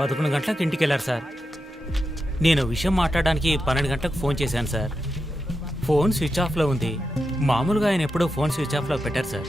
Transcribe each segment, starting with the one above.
పదకొండు గంటలకు ఇంటికి వెళ్ళారు సార్. నేను విషయం మాట్లాడడానికి పన్నెండు గంటలకు ఫోన్ చేశాను సార్. ఫోన్ స్విచ్ ఆఫ్లో ఉంది. మామూలుగా ఆయన ఎప్పుడూ ఫోన్ స్విచ్ ఆఫ్లో పెట్టారు సార్.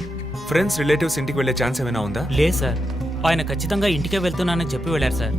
ఫ్రెండ్స్ రిలేటివ్స్ ఇంటికి వెళ్ళే ఛాన్స్ ఏమైనా ఉందా? లేదు సార్. ఆయన ఖచ్చితంగా ఇంటికే వెళ్తున్నానని చెప్పి వెళ్ళారు సార్.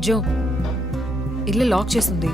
జో ఇల్లు లాక్ చేసింది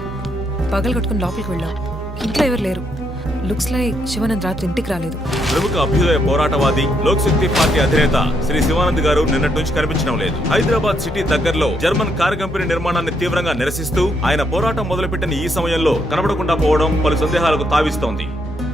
పగలు కట్టుకుని లోపలికి వెళ్ళాం. ఇంట్లో ఎవరు లేరు. లుక్స్ లైక్ శివానంద్ రాత్రి ఇంటికి రాలేదు. ప్రముఖ అభ్యుదయ పోరాటవాది లోక్ శక్తి పార్టీ అధినేత శ్రీ శివానంద్ గారు నిన్నటి నుంచి కనిపించడం లేదు. హైదరాబాద్ సిటీ దగ్గరలో జర్మన్ కార్ కంపెనీ నిర్మాణాన్ని తీవ్రంగా నిరసిస్తూ ఆయన పోరాటం మొదలుపెట్టిన ఈ సమయంలో కనబడకుండా పోవడం పలు సందేహాలకు తావిస్తోంది.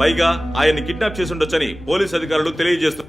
పైగా ఆయన్ని కిడ్నాప్ చేసి ఉండొచ్చని పోలీసు అధికారులు తెలియజేస్తూ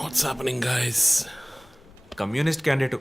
what's happening guys communist candidate.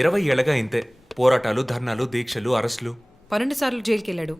ఇరవై ఏళ్ళగా ఇంతే. పోరాటాలు ధర్నాలు దీక్షలు అరెస్టులు. పన్నెండు సార్లు జైలుకి వెళ్ళాడు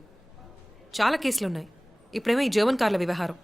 చాలా కేసులు ఉన్నాయి ఇప్పుడేమో ఈ జర్మన్ కార్ల వ్యవహారం.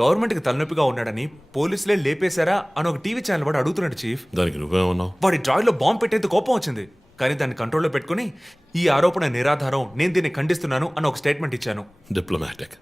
గవర్నమెంట్కి తలనొప్పిగా ఉన్నాడని పోలీసులే లేపేశారా అని ఒక టీవీ ఛానల్ వాడు అడుగుతున్నాడు చీఫ్. దానికి నువ్వేమన్నావు? వాడి డ్రాయిలో బాంబు పెట్టేందుకు కోపం వచ్చింది. కానీ దాన్ని కంట్రోల్లో పెట్టుకుని ఈ ఆరోపణ నిరాధారం నేను దీన్ని ఖండిస్తున్నాను అని ఒక స్టేట్మెంట్ ఇచ్చాను. డిప్లొమాటిక్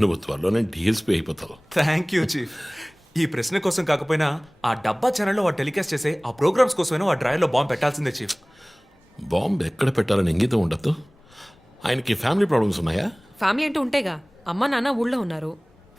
నువ్వు త్వరలోనే డీల్స్ పే అయిపోతావు. థ్యాంక్ యూ చీఫ్ ఈ ప్రశ్న కోసం కాకపోయినా ఆ డబ్బా ఛానల్లో వాడు టెలికాస్ట్ చేసే ఆ ప్రోగ్రామ్స్ కోసమైనా ఆ డ్రాయిలో బాంబు పెట్టాల్సిందే చీఫ్ బాంబ్ ఎక్కడ పెట్టాలని ఇంగితం ఉండద్దు. ఆయనకి ఫ్యామిలీ ప్రాబ్లమ్స్ ఉన్నాయా? ఫ్యామిలీ అంటూ ఉంటేగా అమ్మ నాన్న ఊళ్ళో ఉన్నారు.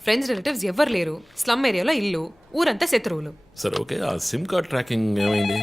ఫ్రెండ్స్ రిలేటివ్స్ ఎవ్వరు లేరు. స్లమ్ ఏరియాలో ఇల్లు ఊరంతా శత్రువులు. సరే ఓకే. ఆ సిమ్ కార్డ్ ట్రాకింగ్ ఏమైంది?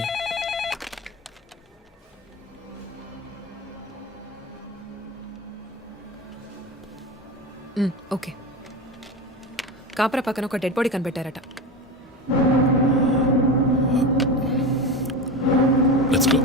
ఓకే. కాపర పక్కన ఒక డెడ్ బాడీ కనిపెట్టారట. లెట్స్ గో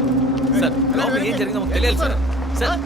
సార్ లోపల ఏం జరిగిందో మాకు తెలియాలి సార్. సార్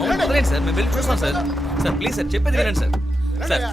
వదిలేండి సార్ మేము వెళ్ళి చూస్తాం సార్ సార్ ప్లీజ్ సార్ చెప్పేది వినండి సార్ సార్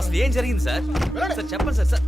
అసలు ఏం జరిగింది సార్ సార్ చెప్పండి sir sir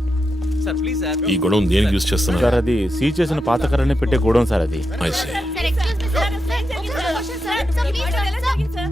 sir please sir ఈ గొడవ దేనికి యూజ్ చేస్తున్నారు సార్ అది సీజ్ చేసిన పాత కర్రని పెట్టే గోడౌన్ సార్ అది I see. Sir excuse me sir sir sir sir please sir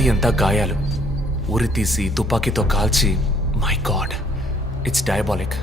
body అంతా గాయాలు. ఉరి తీసి తుపాకీతో కాల్చి మై గాడ్ ఇట్స్ డయాబాలిక్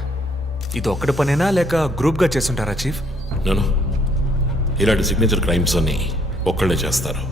ఇది ఒక్కడి పనేనా లేక గ్రూప్గా చేస్తుంటారా చీఫ్? నేను ఇలాంటి సిగ్నేచర్ క్రైమ్స్ అన్ని ఒక్కళ్ళే చేస్తారు.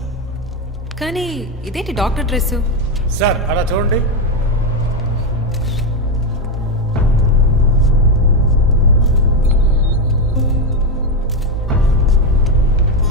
కానీ ఇదేంటి డాక్టర్ డ్రెస్ సార్ అలా చూడండి.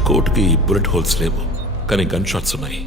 కోర్టుకి బుల్లెట్ హోల్స్ లేవు కానీ గన్ షాట్స్ ఉన్నాయి.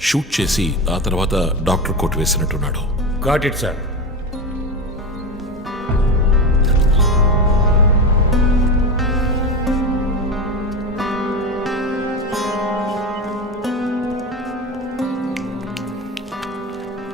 షూట్ చేసి ఆ తర్వాత డాక్టర్ కోట్ వేసినట్టున్నాడు. గాట్ ఇట్ సార్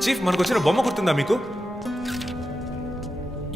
చీఫ్ మనకు వచ్చిన బొమ్మ గుర్తుందా మీకు?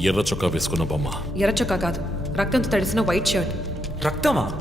ఎర్ర చొక్కా వేసుకున్న బొమ్మ. ఎర్ర చొక్కా కాదు. రక్తంతో తడిసిన వైట్ షర్ట్ రక్తమా?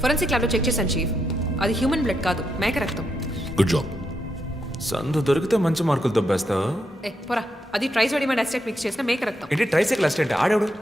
ఫొరెన్సిక్ ల్యాబ్లో చెక్ చేశాను చీఫ్ అది హ్యూమన్ బ్లడ్ కాదు మేక రక్తం. గుడ్ జాబ్ సందు దొరికితే మంచి మార్కులు దొబ్బేస్తావు ఏ పొరా. అది ట్రైసోడియం అసిటేట్ మిక్స్ చేసిన మేక రక్తం. ఏంటి ట్రైసైకిల్ అసిస్టెంట్ ఆడేవాడు?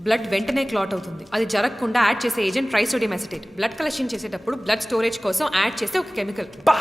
బ్లడ్ వెంటనే క్లాట్ అవుతుంది. అది జరగకుండా యాడ్ చేసే agent trisodium acetate blood collection చేసేటప్పుడు బ్లడ్ స్టోరేజ్ కోసం యాడ్ చేసే ఒక కెమికల్. బా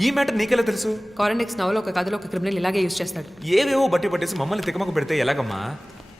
ఈ మ్యాటర్ నీకెలా తెలుసు? కారెండెక్స్ నవలో ఒక కథలో ఒక క్రిమినల్ ఇలాగే యూజ్ చేస్తాడు. ఏవేవో బట్టి పట్టేసి మమ్మల్ని తికమక పెడితే ఎలాగమ్మా?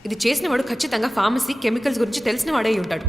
ఇది చేసిన వాడు ఖచ్చితంగా ఫార్మసీ కెమికల్స్ గురించి తెలిసిన వాడే ఉంటాడు.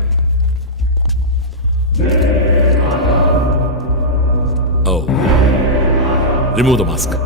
రిమూవ్ ద మాస్క్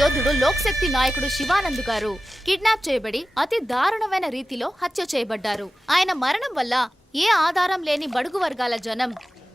యోధుడు లోక్శక్తి నాయకుడు శివానంద్ గారు కిడ్నాప్ చేయబడి అతి దారుణమైన రీతిలో హత్య చేయబడ్డారు. ఆయన మరణం వల్ల ఏ ఆధారం లేని బడుగు వర్గాల జనం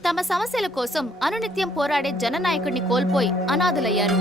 తమ సమస్యల కోసం అనునిత్యం పోరాడే జననాయకుడిని కోల్పోయి అనాథులయ్యారు.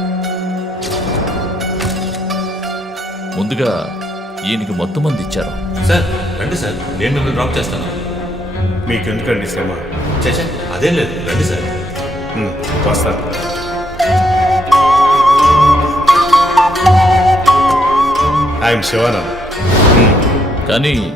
ముందుగా ఈయనకి మొత్తం మంది ఇచ్చారు. సార్ రండి సార్. నేను మిమ్మల్ని డ్రాప్ చేస్తాను. మీకు ఎందుకండి శ్రమ చేసా అదేం లేదు. రండి సార్. వస్తాను. ఐఎమ్ శివానంద్. కానీ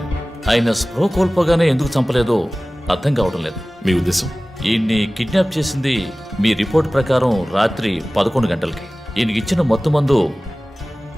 ఆయన స్పృహ కోల్పోగానే ఎందుకు చంపలేదో అర్థం కావడం లేదు. మీ ఉద్దేశం? ఈయన్ని కిడ్నాప్ చేసింది మీ రిపోర్ట్ ప్రకారం రాత్రి పదకొండు గంటలకి. ఈయనకి ఇచ్చిన మొత్తం మందు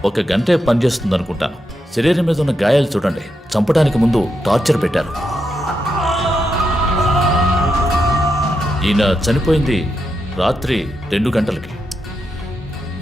ఒక గంటే పనిచేస్తుంది అనుకుంటాను శరీరం మీద ఉన్న గాయాలు చూడండి. చంపడానికి ముందు టార్చర్ పెట్టారు. ఈయన చనిపోయింది రాత్రి రెండు గంటలకి.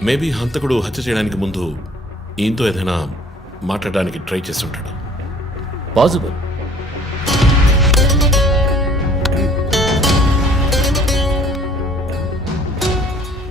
మేబీ హంతకుడు హత్య చేయడానికి ముందు ఈయనతో ఏదైనా మాట్లాడడానికి ట్రై చేసి ఉంటాడు possible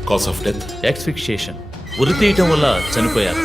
cause of death. Asphyxiation ఉరి తీయటం వల్ల చనిపోయారు.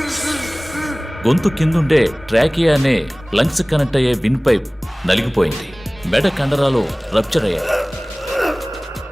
గొంతు కిందుండే ట్రాకియా అనే లంగ్స్ కనెక్ట్ అయ్యే విన్ పైప్ నలిగిపోయింది. మెడ కండరాలు రప్చర్ అయ్యాయి.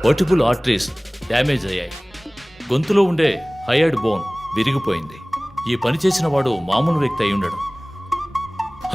వర్టిబుల్ ఆర్టరీస్ డ్యామేజ్ అయ్యాయి. గొంతులో ఉండే హయర్డ్ బోన్ విరిగిపోయింది. ఈ పని చేసిన వాడు మామూలు వ్యక్తి అయి ఉండడు.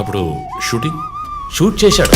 అప్పుడు షూటింగ్ షూట్ చేశాడు.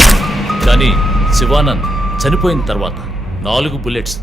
కానీ శివానంద్ చనిపోయిన తర్వాత నాలుగు బుల్లెట్స్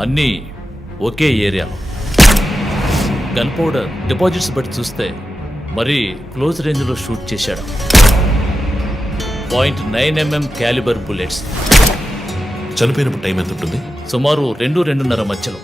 అన్నీ ఒకే ఏరియాలో గన్ పౌడర్ డిపాజిట్స్ బట్టి చూస్తే మరీ క్లోజ్ రేంజ్లో షూట్ చేశాడు. Point nine MM calibre bullets. చనిపోయినప్పుడు టైం ఎంత ఉంటుంది? సుమారు రెండు రెండున్నర మధ్యలో.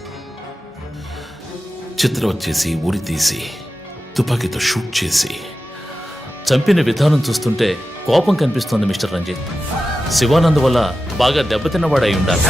చిత్రం వచ్చేసి ఉరి తీసి తుపాకీతో షూట్ చేసి. చంపిన విధానం చూస్తుంటే కోపం కనిపిస్తోంది మిస్టర్ రంజిత్. శివానంద్ వల్ల బాగా దెబ్బతిన్నవాడై ఉండాలి.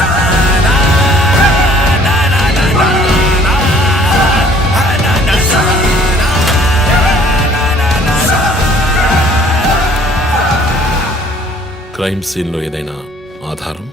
క్రైమ్ సీన్లో ఏదైనా ఆధారం?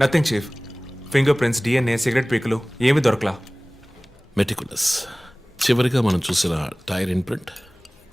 Nothing chief fingerprints DNA cigarette పీకులు ఏమి దొరకలా. మెటికులస్ చివరిగా మనం చూసిన టైర్ ఇన్ప్రింట్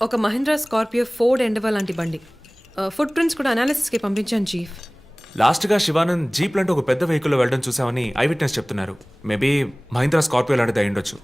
ఒక మహీంద్రా స్కార్పియో ఫోర్డ్ ఎండవా లాంటి బండి. ఫుట్ ప్రింట్స్ కూడా అనాలిసిస్కి పంపించాను చీఫ్ లాస్ట్గా శివానంద్ జీప్ లాంటి ఒక పెద్ద వెహికల్లో వెళ్ళడం చూసామని ఐ విట్నెస్ చెప్తున్నారు. మేబీ మహీంద్రా స్కార్పియో లాంటిది అయి ఉండొచ్చు.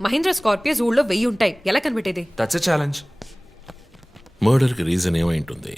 మహీంద్రా స్కార్పియోస్ ఊళ్ళో వెయ్యి ఉంటాయి. ఎలా కనిపెట్టేది? దట్స్ ఎ ఛాలెంజ్ మర్డర్కి రీజన్ ఏమై ఉంటుంది?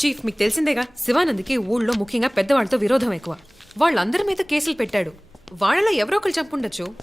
చీఫ్ మీకు తెలిసిందేగా శివానంద్కి ఊళ్ళో ముఖ్యంగా పెద్దవాళ్ళతో విరోధం ఎక్కువ. వాళ్ళందరి మీద కేసులు పెట్టాడు. వాళ్ళలో ఎవరో ఒకరు చంపుండొచ్చు.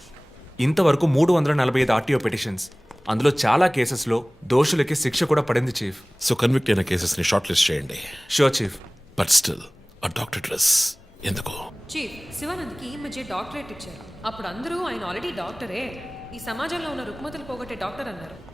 ఇంతవరకు మూడు వందల నలభై ఐదు ఆర్టీఓ పిటిషన్స్. అందులో చాలా కేసెస్లో దోషులకి శిక్ష కూడా పడింది చీఫ్. సో కన్విక్ట్ అయిన కేసెస్ని షార్ట్ లిస్ట్ చేయండి. Sure chief. బట్ స్టిల్ ఆ డాక్టర్ డ్రెస్ ఎందుకు? చీఫ్ శివానంద్కి ఈ మధ్య డాక్టరేట్ ఇచ్చారు. అప్పుడు అందరూ ఆయన ఆల్రెడీ డాక్టరే. ఈ సమాజంలో ఉన్న రుగ్మతలు పోగొట్టే డాక్టర్ అన్నారు.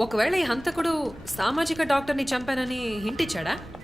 ఒకవేళ ఈ హంతకుడు సామాజిక డాక్టర్ని చంపానని హింట్ ఇచ్చాడా? What?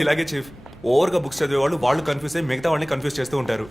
ఇలాగే చీఫ్ ఓవర్గా బుక్స్ చదివే వాళ్ళు వాళ్ళు కన్ఫ్యూజ్ అయ్యి మిగతా వాళ్ళని కన్ఫ్యూజ్ చేస్తూ ఉంటారు.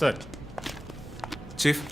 సార్. చీఫ్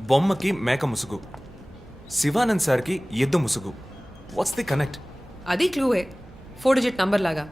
బొమ్మకి మేక ముసుగు శివానంద్ సార్కి ఎద్దు ముసుగు. వాట్స్ ది కనెక్ట్ అది క్లూవే ఫోర్ డిజిట్ నంబర్ లాగా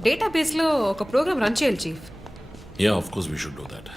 డేటాబేస్లో ఒక ప్రోగ్రామ్ రన్ చేయాలి chief. Yeah of course we should do that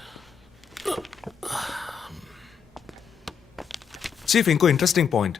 chief ఇంకో ఇంట్రెస్టింగ్ పాయింట్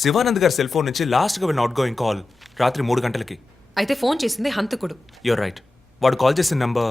శివానంద్ గారి సెల్ ఫోన్ నుంచి లాస్ట్గా వెళ్ళిన అవుట్ గోయింగ్ కాల్ రాత్రి మూడు గంటలకి. అయితే ఫోన్ చేసింది హంతకుడు. యూర్ రైట్ వాడు కాల్ చేసిన number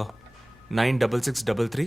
nine double six double three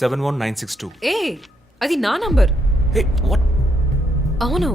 seven one nine six two ఏ అది నా నంబర్ హే వాట్ అవును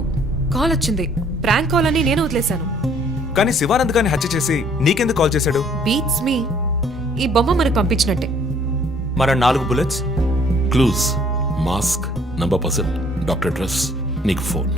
కాల్ వచ్చింది. ప్రాంక్ కాల్ అని నేను వదిలేశాను. కానీ శివానంద్ గారిని హత్య చేసి నీకెందుకు కాల్ చేశాడు? బీట్స్ మీ ఈ బొమ్మ మనకు పంపించినట్టే. మన నాలుగు bullets clues mask number person doctor dress నీకు ఫోన్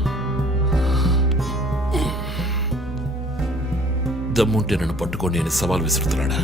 దమ్ముంటే నన్ను పట్టుకొని అని సవాల్ విసురుతున్నాడా?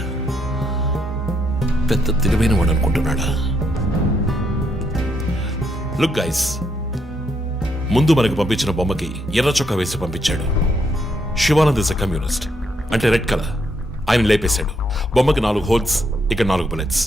పెద్ద తెలివైన వాడు అనుకుంటున్నాడా? లుక్ గైస్ ముందు మనకు పంపించిన బొమ్మకి ఎర్ర చొక్కా వేసి పంపించాడు. శివానంద్ ఇస్ కమ్యూనిస్ట్ అంటే రెడ్ కలర్. ఆయన లేపేశాడు. బొమ్మకి నాలుగు హోల్స్ ఇక్కడ నాలుగు బుల్లెట్స్.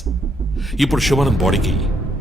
ఇప్పుడు శివానంద్ బాడీకి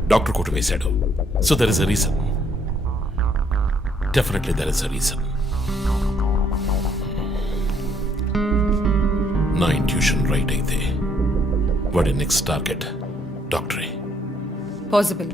డాక్టర్ కోట్ వేశాడు. So there is a reason definitely there is a reason నా ఇంట్యూషన్ రైట్ అయితే వాడి నెక్స్ట్ టార్గెట్ డాక్టరే possible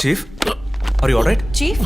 chief are you right chief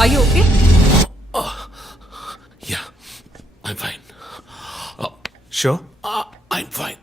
అయ్యో okay yeah I'm fine sure I'm fine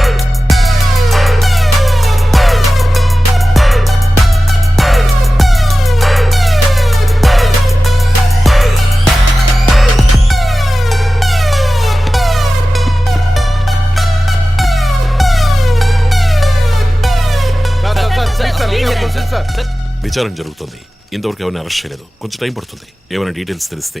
విచారణ జరుగుతుంది. ఇంతవరకు ఎవరిని అరెస్ట్ చేయలేదు. కొంచెం టైం పడుతుంది. ఏమైనా డీటెయిల్స్ తెలిస్తే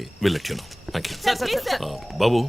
థ్యాంక్ యూ సార్ బాబు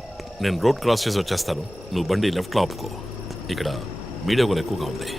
నేను రోడ్ క్రాస్ చేసి వచ్చేస్తాను. నువ్వు బండి లెఫ్ట్లో ఆపుకో. ఇక్కడ మీడియా కూడా ఎక్కువగా ఉంది.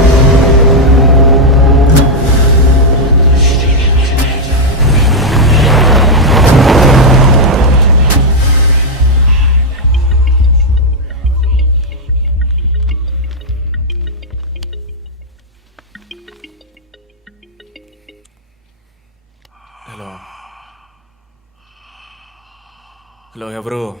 హలో ఎవరు?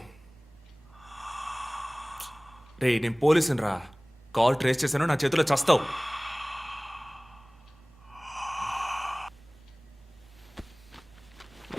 రే నేను పోలీసుని రా. కాల్ ట్రేస్ చేశాను నా చేతిలో చస్తావు.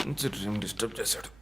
మంచి డ్రీమ్ డిస్టర్బ్ చేశాడు.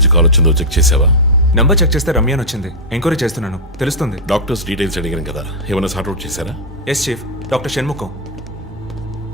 నుంచి కాల్ వచ్చిందో చెక్ చేసావా? నెంబర్ చెక్ చేస్తే రమ్య అని వచ్చింది. ఎంక్వైరీ చేస్తున్నాను. తెలుస్తుంది. డాక్టర్స్ డీటెయిల్స్ అడిగాను కదా. ఏమైనా సార్ట్అవుట్ చేశారా? Yes chief doctor Shanmugam.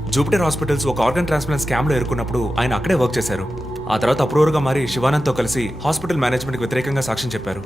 Jupiter Hospitals ఒక ఆర్గన్ ట్రాన్స్ప్లాంట్ స్కామ్లో ఎరుకున్నప్పుడు ఆయన అక్కడే వర్క్ చేశారు. ఆ తర్వాత అప్రూవర్గా మారి శివానంద్తో కలిసి హాస్పిటల్ మేనేజ్మెంట్కి వ్యతిరేకంగా సాక్ష్యం చెప్పారు.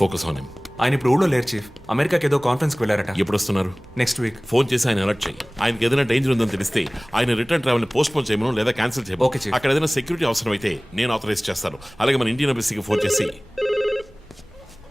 ఫోకస్ ఆన్ హిమ్ ఆయన ఇప్పుడు ఊళ్ళో లేరు చీఫ్. అమెరికాకి ఏదో కాన్ఫరెన్స్కి వెళ్ళారట. ఎప్పుడు వస్తున్నారు నెక్స్ట్ వీక్ ఫోన్ చేసి ఆయన అలర్ట్ చేయి ఆయనకి ఏదైనా డేంజర్ ఉందని తెలిస్తే ఆయన రిటర్న్ ట్రావెల్ పోస్ట్ పోన్ చేయమను లేదా క్యాన్సిల్ చేయమను. Okay, chief. అక్కడ ఏదైనా సెక్యూరిటీ అవసరం అయితే నేను ఆథరైజ్ చేస్తాను. అలాగే మన ఇండియన్ ఎంబసీకి ఫోన్ చేసి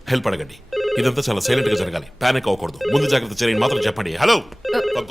హెల్ప్ అడగండి. ఇదంతా చాలా సైలెంట్గా జరగాలి. పానిక్ అవ్వకూడదు. ముందు జాగ్రత్త చర్యని మాత్రం చెప్పండి. Hello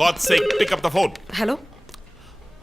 God sake pick up the phone hello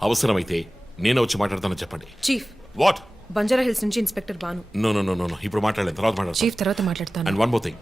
అవసరమైతే నేను వచ్చి మాట్లాడతానని చెప్పండి. చీఫ్ వాట్ బంజారా హిల్స్ నుంచి inspector Bhanu. No no no no ఇప్పుడు మాట్లాడలేదు తర్వాత మాట్లాడతాను. చీఫ్ తర్వాత మాట్లాడతాను. అండ్ వన్ మోర్ థింగ్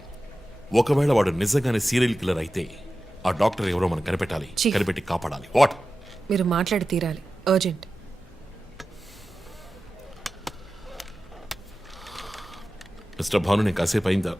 ఒకవేళ వాడు నిజంగానే సీరియల్ కిల్లర్ అయితే ఆ డాక్టర్ ఎవరో మనం కనిపెట్టాలి. Chief. కనిపెట్టి కాపాడాలి. వాట్ మీరు మాట్లాడి తీరాలి. అర్జెంట్ మిస్టర్ భాను నేను కాసేపు అయిందా?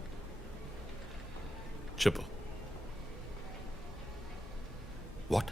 చెప్పు. వాట్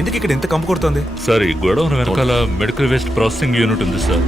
ఎందుకు ఇక్కడ ఎంత కంపు కొడుతోంది? సార్ ఈ గొడవ వెనకాల మెడికల్ వేస్ట్ ప్రాసెసింగ్ యూనిట్ ఉంది సార్.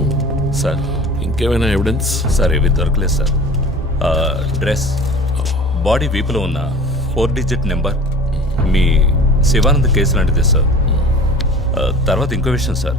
భాను సార్ ఇంకేమైనా ఎవిడెన్స్? సార్ ఇవి దొరకలేదు సార్. ఆ, డ్రెస్ బాడీ వీపులో ఉన్న ఫోర్ డిజిట్ నెంబర్ మీ శివానంద్ కేసు లాంటిదే సార్. ఆ, తర్వాత ఇంకో విషయం సార్.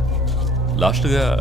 లాస్ట్గా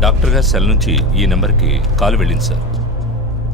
డాక్టర్ గారి సెల్ నుంచి ఈ నెంబర్కి కాల్ వెళ్ళింది సార్.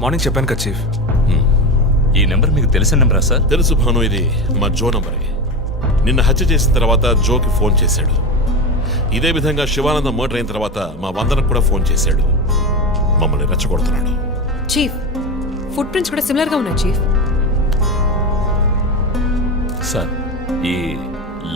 మార్నింగ్ చెప్పాను కదా చీఫ్. ఈ నెంబర్ మీకు తెలిసిన నెంబరా సార్? తెలుసు భాను ఇది మా జో నంబరే. నిన్న హత్య చేసిన తర్వాత జోకి ఫోన్ చేశాడు. ఇదే విధంగా శివానందం మర్డర్ అయిన తర్వాత మా వందనకు కూడా ఫోన్ చేశాడు. మమ్మల్ని రెచ్చగొడుతున్నాడు. చీఫ్ ఫుట్ ప్రింట్స్ కూడా సిమిలర్గా ఉన్నాయి చీఫ్. సార్ ఈ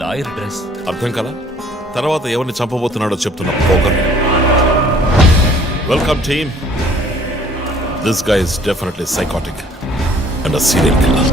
లాయర్ డ్రెస్ అర్థం కదా తర్వాత ఎవరిని చంపబోతున్నాడో చెప్తున్న. Poker welcome team this guy is definitely psychotic and serial killer